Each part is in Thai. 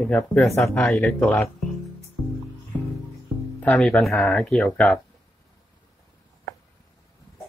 นี่ครับเครื่องซักผ้าอิเล็กโทรลักถ้ามีปัญหาเกี่ยวกับ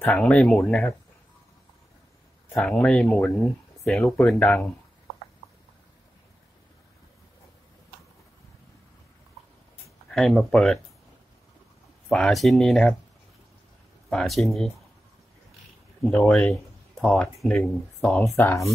ถังไม่หมุนนะครับ ถังไม่หมุนเสียงลูกปืนดัง ให้มาเปิด ฝาชิ้นนี้นะครับ ฝาชิ้นนี้ โดยถอดหนึ่งสองสาม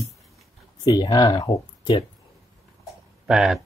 สี่ห้าหกเจ็ด แปด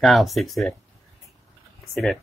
เก้าสิบสิบเอ็ดสิบเอ็ด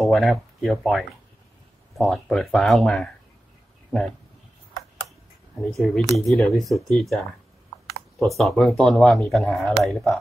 ตัวนะครับเกียวปล่อย ถอดเปิดฝาออกมานะอันนี้คือวิธีที่เร็วที่สุดที่จะตรวจสอบเบื้องต้นว่ามีปัญหาอะไรหรือเปล่า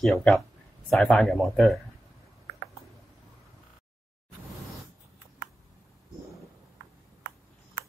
เกี่ยวกับสายพานกับมอเตอร์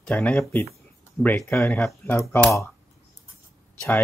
จากนั้นก็ปิดเบรกเกอร์นะครับ แล้วก็ใช้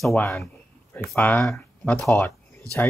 สว่านไฟฟ้ามาถอดใช้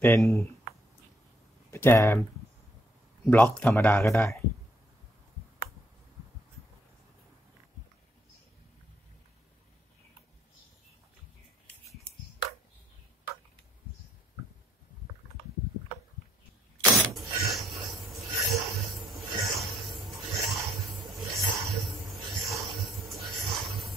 เป็นแจมบล็อกธรรมดาก็ได้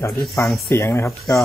จากที่ฟังเสียงนะครับ ก็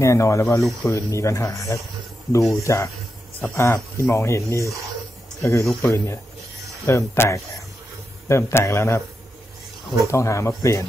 แน่นอนแล้วว่าลูกปืนมีปัญหาแล้วดูจากสภาพที่มองเห็นนี่ ก็คือลูกปืนเนี่ย เริ่มแตก เริ่มแตกแล้วนะครับเราต้องหามาเปลี่ยน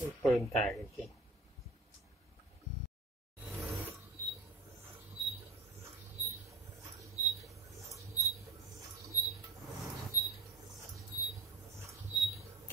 ลูกปืนแตกจริง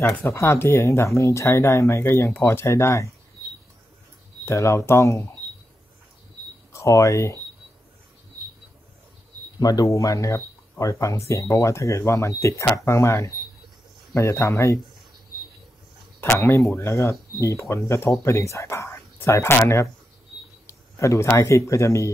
จากสภาพที่เห็นถามว่ายังใช้ได้ไหมก็ยังพอใช้ได้ แต่เราต้องคอยมาดูมันนะครับคอยฟังเสียงเพราะว่าถ้าเกิดว่ามันติดขัดมากๆเนี่ยมันจะทำให้ถังไม่หมุนแล้วก็มีผลกระทบไปถึงสายพานสายพานนะครับ ถ้าดูท้ายคลิปก็จะมี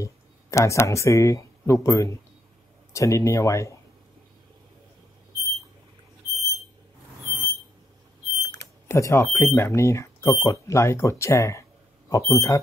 การสั่งซื้อลูกปืนชนิดนี้เอาไว้ ถ้าชอบคลิปแบบนี้นะก็กดไลค์กดแชร์ ขอบคุณครับ